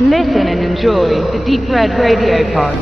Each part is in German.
Listen and enjoy the Deep Red Radio Pod.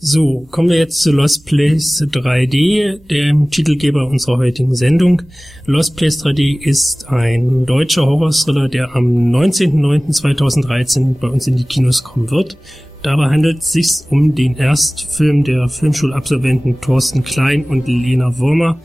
So, kommen wir jetzt zu Lost Place 3D, dem Titelgeber unserer heutigen Sendung. Lost Place 3D ist ein deutscher Horror-Thriller, der am 19.09.2013 bei uns in die Kinos kommen wird. Dabei handelt es sich um den Erstfilm der Filmschulabsolventen Thorsten Klein und Lena Wurmer,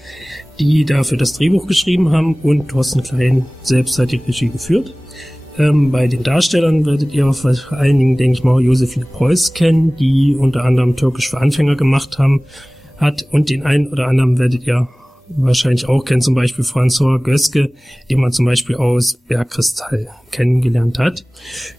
die dafür das Drehbuch geschrieben haben und Thorsten Klein selbst hat die Regie geführt. Ähm, bei den Darstellern werdet ihr vor allen Dingen, denke ich mal, Josephine Preuß kennen, die unter anderem Türkisch für Anfänger gemacht haben, hat und den einen oder anderen werdet ihr wahrscheinlich auch kennen, zum Beispiel François Göske, den man zum Beispiel aus Bergkristall kennengelernt hat.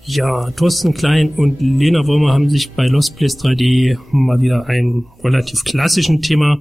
Ja, Thorsten Klein und Lena Wurmer haben sich bei Lost Place 3D mal wieder einem relativ klassischen Thema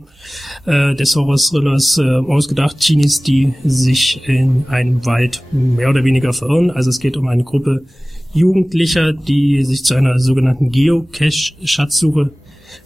äh, des Horror-Thrillers äh, ausgedacht. Teenies, die sich in einem Wald mehr oder weniger verirren. Also es geht um eine Gruppe Jugendlicher, die sich zu einer sogenannten Geocache-Schatzsuche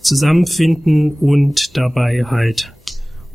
zusammenfinden und dabei halt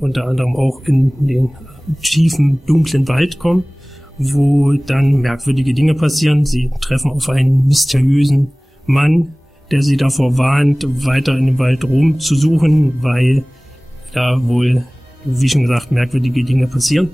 unter anderem auch in den tiefen, dunklen Wald kommen, wo dann merkwürdige Dinge passieren. Sie treffen auf einen mysteriösen Mann, der sie davor warnt, weiter in dem Wald rumzusuchen, weil da wohl, wie schon gesagt, merkwürdige Dinge passieren.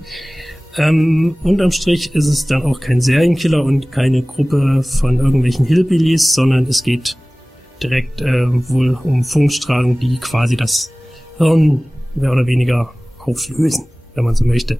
Ähm, unterm Strich ist es dann auch kein Serienkiller und keine Gruppe von irgendwelchen Hillbillies, sondern es geht direkt äh, wohl um Funkstrahlung, die quasi das Hirn mehr oder weniger auflösen, wenn man so möchte.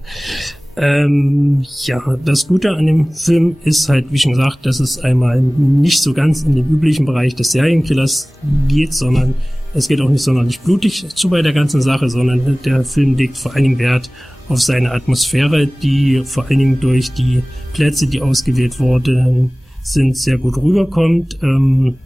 Ähm, ja, das Gute an dem Film ist halt, wie schon gesagt, dass es einmal nicht so ganz in den üblichen Bereich des Serienkillers geht, sondern es geht auch nicht sonderlich blutig zu bei der ganzen Sache, sondern der Film legt vor allen Dingen Wert auf seine Atmosphäre, die vor allen Dingen durch die Plätze, die ausgewählt wurden, sind, sehr gut rüberkommt. Ähm,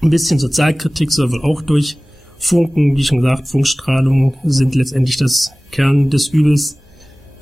ein bisschen Sozialkritik soll wohl auch durch Funken, wie schon gesagt, Funkstrahlung sind letztendlich das Kern des Übels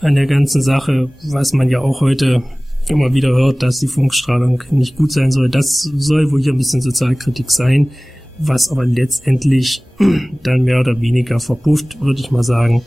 an der ganzen Sache, was man ja auch heute immer wieder hört, dass die Funkstrahlung nicht gut sein soll. Das soll wohl hier ein bisschen Sozialkritik sein, was aber letztendlich dann mehr oder weniger verpufft, würde ich mal sagen.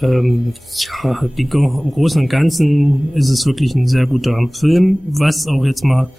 Ähm, ja, im Großen und Ganzen ist es wirklich ein sehr guter Film, was auch jetzt mal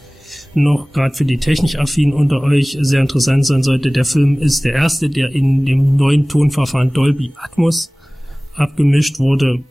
noch gerade für die technikaffinen unter euch sehr interessant sein sollte. Der Film ist der erste, der in dem neuen Tonverfahren Dolby Atmos abgemischt wurde.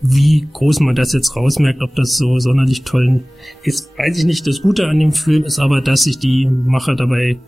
Wie groß man das jetzt rausmerkt, ob das so sonderlich toll ist, weiß ich nicht. Das Gute an dem Film ist aber, dass sich die Macher dabei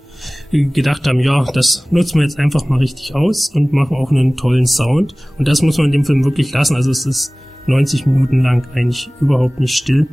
gedacht haben, ja, das nutzen wir jetzt einfach mal richtig aus und machen auch einen tollen Sound. Und das muss man in dem Film wirklich lassen. Also es ist 90 Minuten lang eigentlich überhaupt nicht still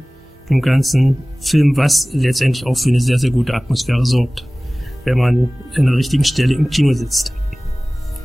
im ganzen Film, was letztendlich auch für eine sehr, sehr gute Atmosphäre sorgt, wenn man in der richtigen Stelle im Kino sitzt.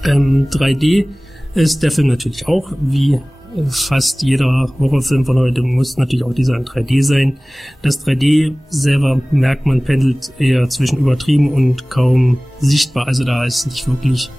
Ähm, 3D ist der Film natürlich auch, wie fast jeder Horrorfilm von heute muss natürlich auch dieser in 3D sein. Das 3D selber merkt man pendelt eher zwischen übertrieben und kaum sichtbar, also da ist nicht wirklich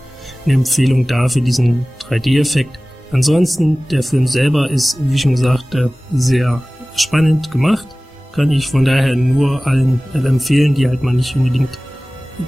eine Empfehlung da für diesen 3D-Effekt. Ansonsten, der Film selber ist, wie schon gesagt, äh, sehr spannend gemacht. Kann ich von daher nur allen empfehlen, die halt mal nicht unbedingt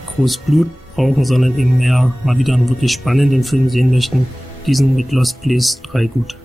groß Blut brauchen, sondern eben mehr mal wieder einen wirklich spannenden Film sehen möchten. Diesen mit Lost Place 3 gut.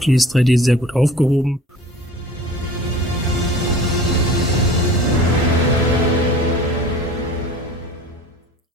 Place 3D sehr gut aufgehoben.